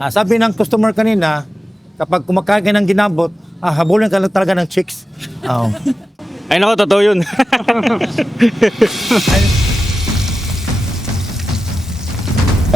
Ah, sabi ng customer kanina, kapag kumakain ka ng ginabot, ah, habulin ka lang talaga ng chicks. Oo. Ay nako, totoo yun.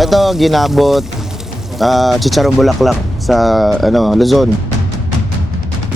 Ito, ginabot, ah, chicharong bulaklak sa ano, Luzon.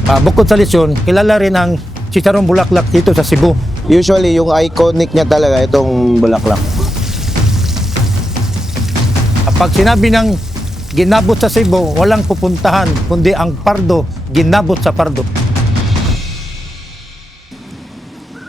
Ah, bukod sa lesyon, kilala rin ang chicharong bulaklak dito sa Cebu. Usually, yung iconic niya talaga itong bulaklak. Kapag sinabi ng ginabot sa Cebu, walang pupuntahan, kundi ang pardo, ginabot sa pardo.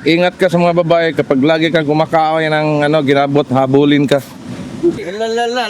Ingat ka sa mga babae kapag lagi kang kumakaaway ng ano, ginabot, habulin ka.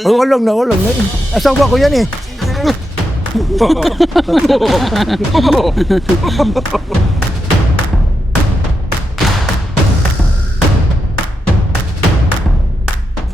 Oh, walang na, walang na. Asawa ko yan eh.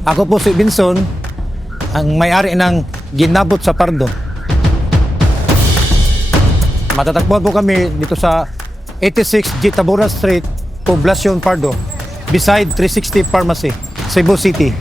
Ako po si Binson, ang may-ari ng Ginabot sa Pardo. Matatagpuan po kami dito sa 86 G. Tabora Street, Poblacion Pardo, beside 360 Pharmacy, Cebu City.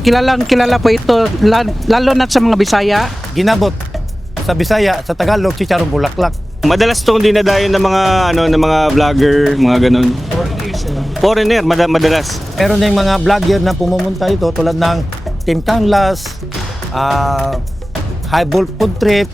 Kilalang kilala po ito la- lalo na sa mga Bisaya. Ginabot sa Bisaya, sa Tagalog, Chicharong Bulaklak. Madalas tong dinadayon ng mga ano ng mga vlogger, mga ganun. Foreigner, mad- madalas. Meron ding mga vlogger na pumumunta dito tulad ng Team Kanglas, ah Highball Food Trip.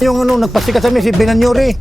Yung ano, nagpasikat sa amin si Benanyuri.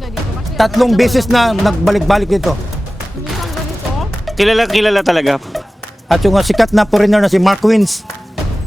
Tatlong beses na nagbalik-balik dito. Kilala kilala talaga. At yung sikat na foreigner na si Mark Wins.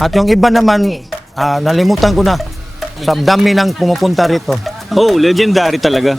At yung iba naman, ah, nalimutan ko na. Sa dami ng pumupunta rito. Oh, legendary talaga.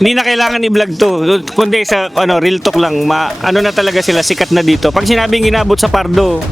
Hindi na kailangan i-vlog to. Kundi sa ano, real talk lang. Ma, ano na talaga sila, sikat na dito. Pag sinabing inabot sa Pardo,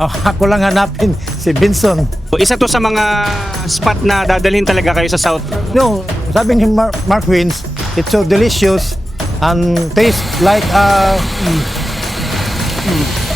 Ah, ako lang hanapin si Benson. isa to sa mga spot na dadalhin talaga kayo sa South. No, sabi ni Mar- Mark Wins, it's so delicious and taste like uh,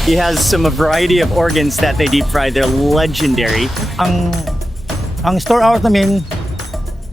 He has some a variety of organs that they deep fry. They're legendary. ang ang store hours namin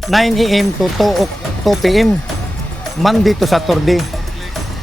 9 a.m. to 2, o- 2 p.m. Monday to Saturday.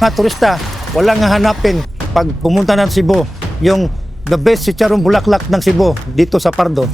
Mga turista, wala nga hanapin pag pumunta ng Cebu, yung the best si Charong Bulaklak ng Cebu dito sa Pardo.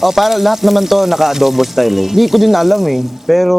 Oh, para lahat naman to naka-adobo style eh. Hindi ko din alam eh. Pero,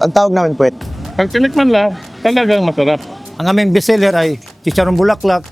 ang tawag namin puwet. Pag tinikman lang, talagang masarap. Ang aming bestseller ay Chicharong Bulaklak,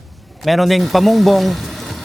meron ding pamungbong,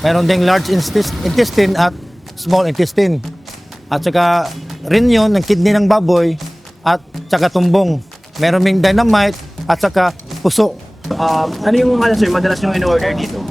meron ding large intestine at small intestine. At saka rin yun, ng kidney ng baboy at saka tumbong. Meron ding dynamite at saka puso. Um, ano yung ano sir, madalas yung in-order dito?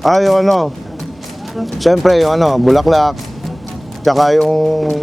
Ah, yung ano, syempre yung ano, bulaklak. Tsaka yung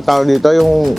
tawag dito, yung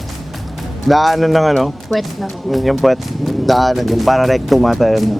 daanan ng ano, Wet na. yung puwet, daanan, yung para rectum ata yun.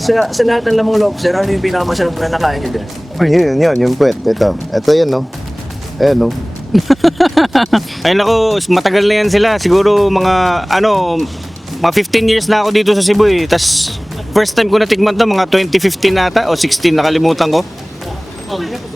Sa, sa lahat ng lamang loob sir, ano yung pinakamasarap na nakain nyo din? Yun, yun, yung puwet. Ito. Ito yun, no? Ayan, no? Ay nako, matagal na yan sila. Siguro mga ano, mga 15 years na ako dito sa Cebu eh. Tas first time ko natikman to mga 2015 nata o 16 nakalimutan ko.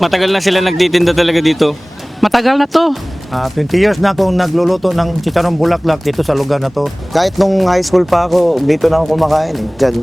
Matagal na sila nagtitinda talaga dito. Matagal na to. Ah, 20 years na akong nagluluto ng chicharong bulaklak dito sa lugar na to. Kahit nung high school pa ako, dito na ako kumakain eh. Diyan.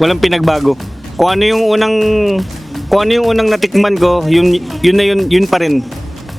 Walang pinagbago. Kung ano yung unang kung ano yung unang natikman ko, yun yun na yun yun pa rin.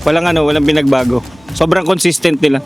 Walang ano, walang pinagbago. Sobrang consistent nila.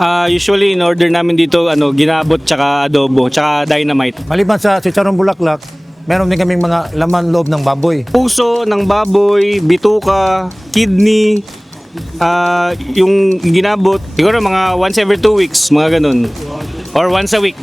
Ah, usually in order namin dito ano, ginabot tsaka adobo, tsaka dynamite. Maliban sa chicharong bulaklak, meron din kaming mga laman loob ng baboy. puso ng baboy, bituka, kidney, ah yung ginabot, siguro mga once every two weeks, mga ganun. Or once a week.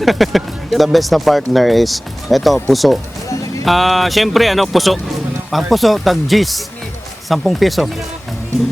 The best na partner is, ito, puso. Ah, syempre ano, puso. Ang puso, tag G's, 10 piso.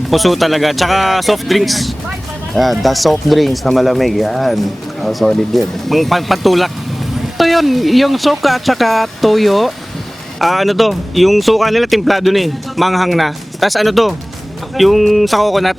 Puso talaga. Tsaka soft drinks, Ayan, tas soft drinks na malamig. Yan. Oh, solid yun. pang pang- pantulak. Ito yun, yung suka at saka tuyo. Ah, ano to, yung suka nila timplado na eh, manghang na. Tapos ano to, yung sa coconut,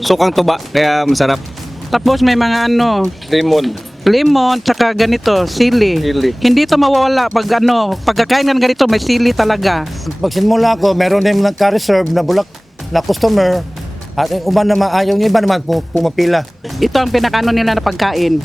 sukang tuba, kaya masarap. Tapos may mga ano, Lemon. lemon, tsaka ganito, sili. Sili. Hindi to mawawala pag ano, pagkakain ng ganito, may sili talaga. Pag sinmula ko, meron din nagka-reserve na bulak na customer at yung iba naman, ay, yung iba naman pu- pumapila. Ito ang pinakano nila na pagkain.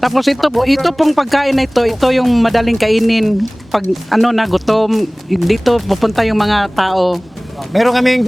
Tapos ito po, ito pong pagkain na ito, ito yung madaling kainin pag ano na gutom. Dito pupunta yung mga tao. Meron kaming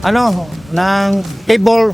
ano, ng table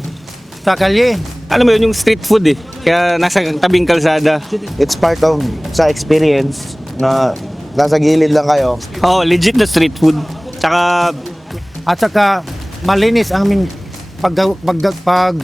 sa kalye. Alam mo yun, yung street food eh. Kaya nasa tabing kalsada. It's part of sa experience na nasa gilid lang kayo. Oo, legit na street food. Tsaka, At saka malinis ang aming pag, pag, pag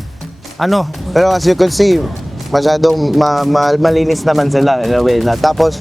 ano, Pero as you can see, masyadong ma- ma- malinis naman sila in a way na. Tapos,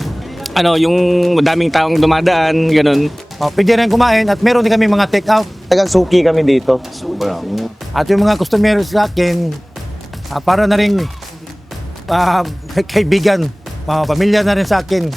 ano, yung daming taong dumadaan, ganun. oh, pwede rin kumain at meron din kami mga take out. tagang suki kami dito. At yung mga customer sa akin, ah, para na rin ah, kaibigan, mga pamilya na rin sa akin.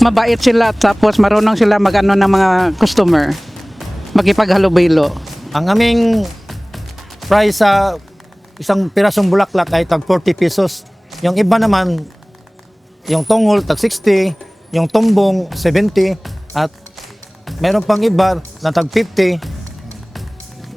Mabait sila tapos marunong sila magano ng mga customer. Makipaghalubilo. Ang aming price sa isang pirasong bulaklak ay tag 40 pesos. Yung iba naman, yung tungol tag 60, yung tumbong 70, at meron pang iba na tag 50.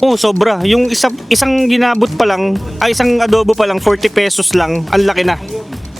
Oo, sobra. Yung isa, isang ginabot pa lang, ay isang adobo pa lang, 40 pesos lang. Ang laki na.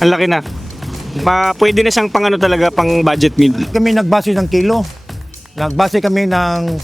Ang laki na. Ma, pwede na siyang pang ano talaga, pang budget meal. Kami nagbase ng kilo. Nagbase kami ng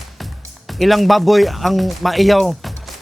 ilang baboy ang maiyaw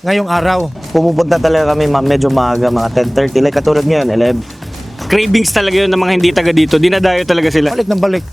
ngayong araw. Pumupunta talaga kami ma- medyo maaga, mga 10.30. Like katulad ngayon, 11. Cravings talaga yun ng mga hindi taga dito. Dinadayo talaga sila. Balik ng balik.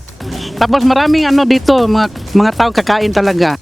Tapos maraming ano dito, mga mga tao kakain talaga.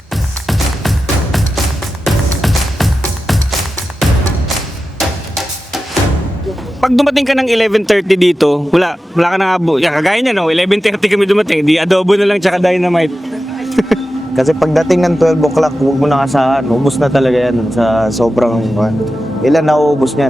Pag dumating ka ng 11.30 dito, wala, wala ka nang abo. Yan, kagaya niya, no? 11.30 kami dumating. Di adobo na lang tsaka dynamite. Kasi pagdating ng 12 o'clock, huwag mo na kasahan. Ubus na talaga yan sa sobrang... uh, ilan na uubos niyan?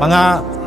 Mga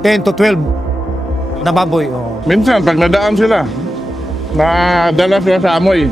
10 to 12 na baboy. Oh. Minsan, pag nadaan sila, nadala sila sa amoy.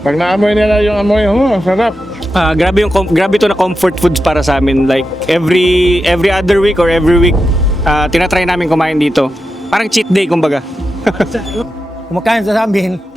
Pag naamoy nila yung amoy, oh, sarap. Ah, grabe yung com- grabe to na comfort foods para sa amin. Like every every other week or every week, ah, tinatry namin kumain dito. Parang cheat day kumbaga. kumakain sa amin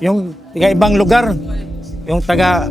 yung taga ibang lugar, yung taga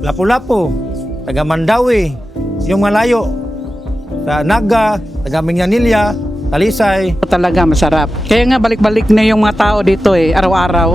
Lapu-Lapu, taga Mandawi, yung malayo, sa Naga, taga Minyanilla, Talisay, Talaga masarap. Kaya nga balik-balik na yung mga tao dito eh, araw-araw.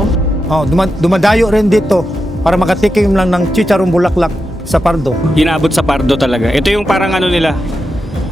oh, duma- dumadayo rin dito para makatikim lang ng chicharong bulaklak sa Pardo. Inabot sa pardo talaga. Ito yung parang ano nila,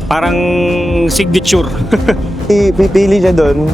parang signature. Pipili siya doon.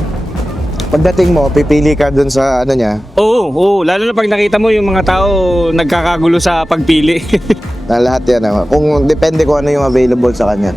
Pagdating mo, pipili ka doon sa ano niya, oo, oo, lalo na pag nakita mo yung mga tao nagkakagulo sa pagpili. na lahat yan. ah. Kung depende kung ano yung available sa kanya.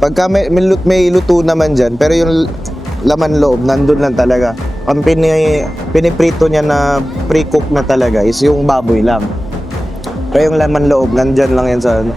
Pagka may, may, lut- may luto naman dyan, pero yung laman loob, nandun lang talaga. Ang pini, piniprito niya na pre-cook na talaga is yung baboy lang. Pero yung laman loob, nandyan lang yan sa ano.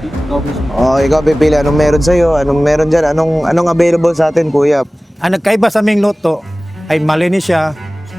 Oh, ikaw pipili anong meron sa'yo, anong meron dyan, anong, anong available sa atin, kuya. Ang nagkaiba sa aming loto ay malinis siya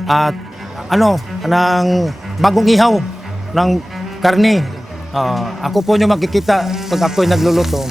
at ano, ng bagong ihaw ng karne. Ah, ako po yung makikita pag ako'y nagluluto.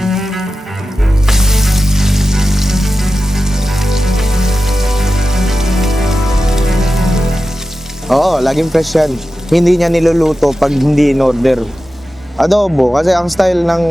Oo, laging fresh yan. Hindi niya niluluto pag hindi in order. Adobo, kasi ang style ng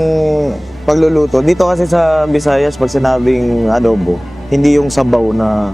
pagluluto, dito kasi sa Visayas, pag sinabing adobo, hindi yung sabaw na,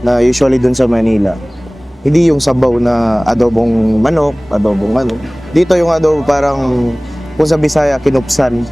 na usually dun sa Manila. Hindi yung sabaw na adobong manok, adobong ano. Dito yung adobo parang, kung sa Bisaya, kinupsan.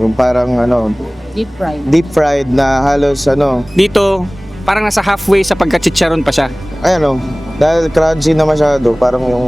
Yung parang ano, Deep fried. deep fried na halos ano, dito, parang nasa halfway sa pagkachicharon pa siya. ayan o, dahil crunchy na masyado, parang yung,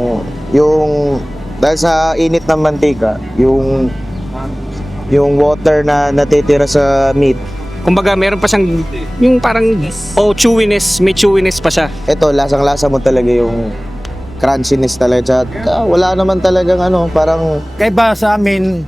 yung, dahil sa init ng mantika, yung, yung water na natitira sa meat, Kumbaga, meron pa siyang yung parang oh chewiness, may chewiness pa siya. ito, lasang-lasa mo talaga yung crunchiness talaga. At ah, wala naman talagang ano, parang, Kaiba sa amin,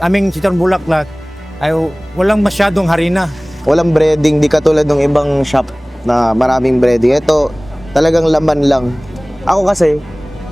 sa aming chicharong bulaklak ay walang masyadong harina. walang breading, di katulad ng ibang shop na maraming breading. Ito, talagang laman lang. Ako kasi,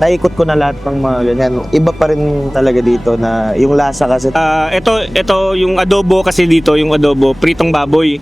naikot ko na lahat ng mga ganyan. Iba pa rin talaga dito na yung lasa kasi Ah, ito ito yung adobo kasi dito, yung adobo, pritong baboy.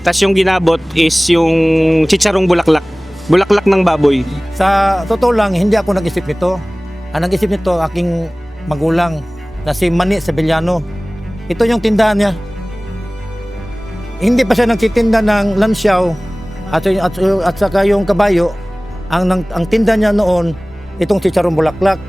Tapos yung ginabot is yung chicharong bulaklak. Bulaklak ng baboy. Sa totoo lang, hindi ako nag-isip nito. Ang nag-isip nito, aking magulang na si Mani Sevillano. Ito yung tindahan niya. Hindi pa siya nagtitinda ng lansiyaw At, at, at saka yung kabayo, ang, ang, ang tinda niya noon, itong chicharong bulaklak.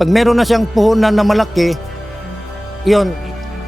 Pag meron na siyang puhunan na malaki, yun,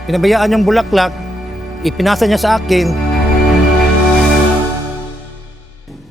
pinabayaan yung bulaklak, ipinasa niya sa akin.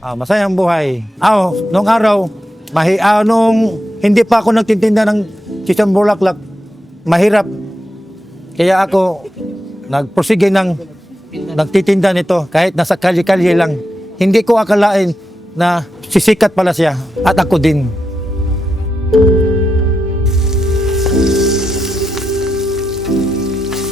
Ah, masayang buhay. Ah, nung araw, mahi, ah, nung hindi pa ako nagtitinda ng chicharong bulaklak, mahirap. Kaya ako nagprosige ng nagtitinda nito kahit nasa kalye-kalye lang. Hindi ko akalain na sisikat pala siya at ako din.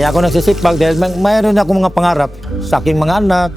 Kaya ako nagsisipag dahil may, mayroon akong mga pangarap sa aking mga anak,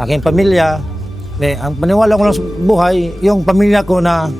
sa aking pamilya. Eh, ang paniwala ko lang sa buhay, yung pamilya ko na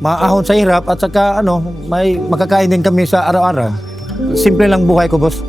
maahon sa hirap at saka ano, may makakain din kami sa araw-araw. Simple lang buhay ko, boss.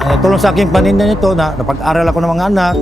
Ay, tulong sa aking paninda nito na napag-aral ako ng mga anak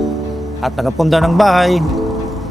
at nakapunta ng bahay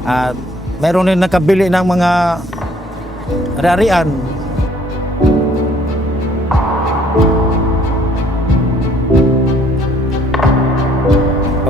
at meron din nakabili ng mga ari-arian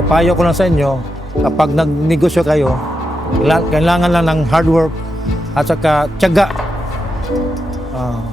papayo ko lang sa inyo, kapag nagnegosyo kayo, kailangan, lang ng hard work at saka tiyaga. Ah,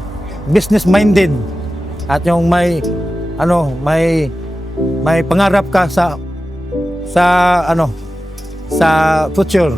business minded at yung may ano, may may pangarap ka sa sa ano sa future.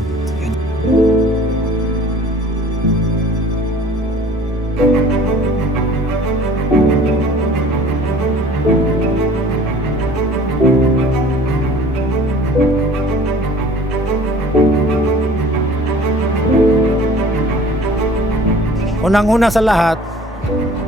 Unang-una sa lahat,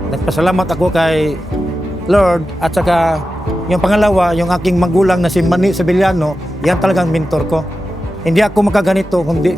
nagpasalamat ako kay Lord at saka yung pangalawa, yung aking magulang na si Manny Sabillano, yan talagang mentor ko. Hindi ako makaganito kundi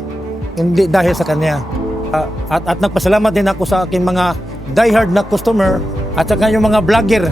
hindi dahil sa kanya. Ah, at, at nagpasalamat din ako sa aking mga diehard na customer at saka yung mga vlogger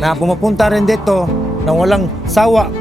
na pumupunta rin dito na walang sawa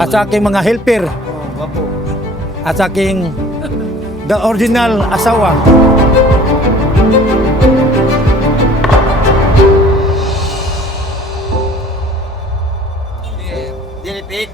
at sa aking mga helper at sa aking the original asawa.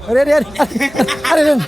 Ari, ari, ari. Ari, ari.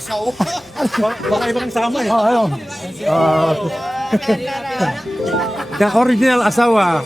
Baka ibang sama eh. Oh, ano. Ah. the original asawa.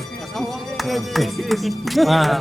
Ah.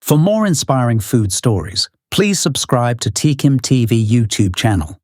For more inspiring food stories, please subscribe to Teakim TV YouTube channel.